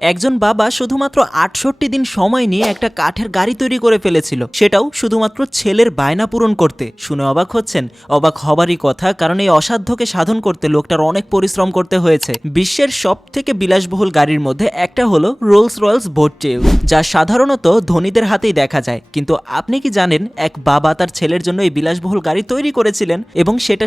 একজন বাবা শুধুমাত্র আটষট্টি দিন সময় নিয়ে একটা কাঠের গাড়ি তৈরি করে ফেলেছিল। সেটাও শুধুমাত্র ছেলের বায়না পূরণ করতে। শুনে অবাক হচ্ছেন। অবাক হবারই কথা, কারণ এই অসাধ্যকে সাধন করতে লোকটার অনেক পরিশ্রম করতে হয়েছে। বিশ্বের সব থেকে বিলাসবহুল গাড়ির মধ্যে একটা হলো রোলস রয়েলস বোটটেল যা সাধারণত ধনীদের হাতেই দেখা যায়। কিন্তু আপনি কি জানেন, এক বাবা তার ছেলের জন্য এই বিলাসবহুল গাড়ি তৈরি করেছিলেন এবং সেটা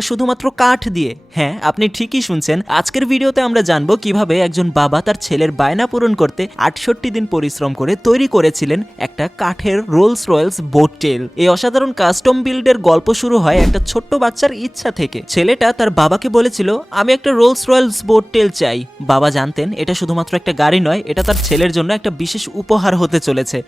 শুধুমাত্র কাঠ দিয়ে? হ্যাঁ আপনি ঠিকই শুনছেন। আজকের ভিডিওতে আমরা জানব কীভাবে একজন বাবা তার ছেলের বায়না পূরণ করতে আটষট্টি দিন পরিশ্রম করে তৈরি করেছিলেন একটা কাঠের রোলস রয়েলস বোট টেল এই অসাধারণ কাস্টম বিল্ডের গল্প শুরু হয় একটা ছোট্ট বাচ্চার ইচ্ছা থেকে। ছেলেটা তার বাবাকে বলেছিল, আমি একটা রোলস রয়েলস বোট টেল চাই। বাবা জানতেন, এটা শুধুমাত্র একটা গাড়ি নয়, এটা তার ছেলের জন্য একটা বিশেষ উপহার হতে চলেছে।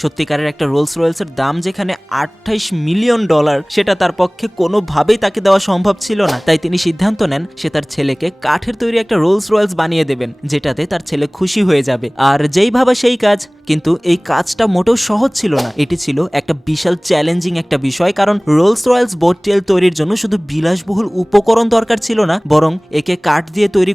সত্যিকারের একটা রোলস রয়েলসের দাম যেখানে আঠাইশ মিলিয়ন ডলার, সেটা তার পক্ষে কোনোভাবেই তাকে দেওয়া সম্ভব ছিল না। তাই তিনি সিদ্ধান্ত নেন, সে তার ছেলেকে কাঠের তৈরি একটা রোলস রয়েলস বানিয়ে দেবেন, যেটাতে তার ছেলে খুশি হয়ে যাবে। আর যেই ভাবা সেই কাজ। কিন্তু এই কাজটা মোটেও সহজ ছিল না। এটি ছিল একটা বিশাল চ্যালেঞ্জিং একটা বিষয়, কারণ রোলস রয়েলস বোট টেল তৈরির জন্য শুধু বিলাসবহুল উপকরণ দরকার ছিল না, বরং একে কাঠ দিয়ে তৈরি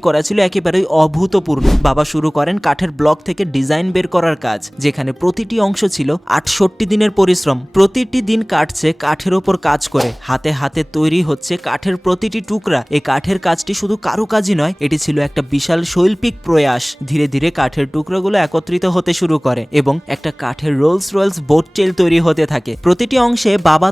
করা ছিল একেবারেই অভূতপূর্ণ বাবা শুরু করেন কাঠের ব্লক থেকে ডিজাইন বের করার কাজ, যেখানে প্রতিটি অংশ ছিল আটষট্টি দিনের পরিশ্রম। প্রতিটি দিন কাটছে কাঠের ওপর কাজ করে। হাতে হাতে তৈরি হচ্ছে কাঠের প্রতিটি টুকরা। এই কাঠের কাজটি শুধু কারুকাজই নয়, এটি ছিল একটা বিশাল শৈল্পিক প্রয়াস। ধীরে ধীরে কাঠের টুকরোগুলো একত্রিত হতে শুরু করে। এবং একটা কাঠের রোলস রয়েলস বোট টেল তৈরি হতে থাকে। প্রতিটি অংশে বাবা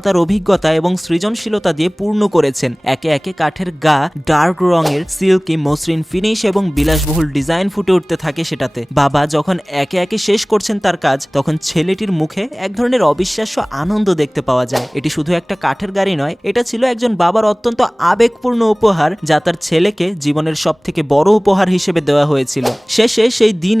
তার অভিজ্ঞতা এবং সৃজনশীলতা দিয়ে পূর্ণ করেছেন। একে একে কাঠের গা ডার্ক রঙের সিল্কি মসৃণ ফিনিশ এবং বিলাসবহুল ডিজাইন ফুটে উঠতে থাকে সেটাতে। বাবা যখন একে একে শেষ করছেন তার কাজ, তখন ছেলেটির মুখে এক ধরনের অবিশ্বাস্য আনন্দ দেখতে পাওয়া যায়। এটি শুধু একটা কাঠের গাড়ি নয়, এটা ছিল একজন বাবার অত্যন্ত আবেগপূর্ণ উপহার, যা তার ছেলেকে জীবনের সব থেকে বড় উপহার হিসেবে দেওয়া হয়েছিল। শেষে সেই দিন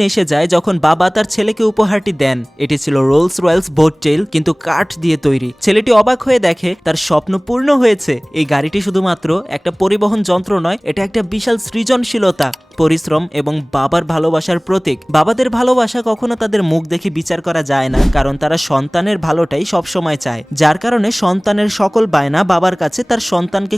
এসে যায় যখন বাবা তার ছেলেকে উপহারটি দেন। এটি ছিল রোলস রয়েলস বোট টেল কিন্তু কাঠ দিয়ে তৈরি। ছেলেটি অবাক হয়ে দেখে তার স্বপ্ন পূর্ণ হয়েছে। এই গাড়িটি শুধুমাত্র একটা পরিবহন যন্ত্র নয়, এটা একটা বিশাল সৃজনশীলতা, পরিশ্রম এবং বাবার ভালোবাসার প্রতীক। বাবাদের ভালোবাসা কখনো তাদের মুখ দেখে বিচার করা যায় না, কারণ তারা সন্তানের ভালোটাই সবসময় চায়। যার কারণে সন্তানের সকল বায়না বাবার কাছে তার সন্তানকে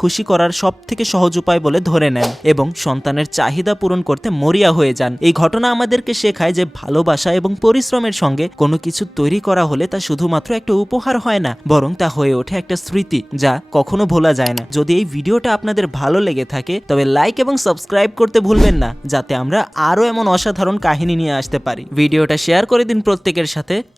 খুশি করার সব থেকে সহজ উপায় বলে ধরে নেন এবং সন্তানের চাহিদা পূরণ করতে মরিয়া হয়ে যান। এই ঘটনা আমাদেরকে শেখায় যে ভালোবাসা এবং পরিশ্রমের সঙ্গে কোনো কিছু তৈরি করা হলে তা শুধুমাত্র একটা উপহার হয় না, বরং তা হয়ে ওঠে একটা স্মৃতি যা কখনো ভোলা যায় না। যদি এই ভিডিওটা আপনাদের ভালো লেগে থাকে, তবে লাইক এবং সাবস্ক্রাইব করতে ভুলবেন না, যাতে আমরা আরও এমন অসাধারণ কাহিনী নিয়ে আসতে পারি। ভিডিওটা শেয়ার করে দিন প্রত্যেকের সাথে,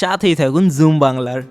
সাথেই থাকুন জুম বাংলার।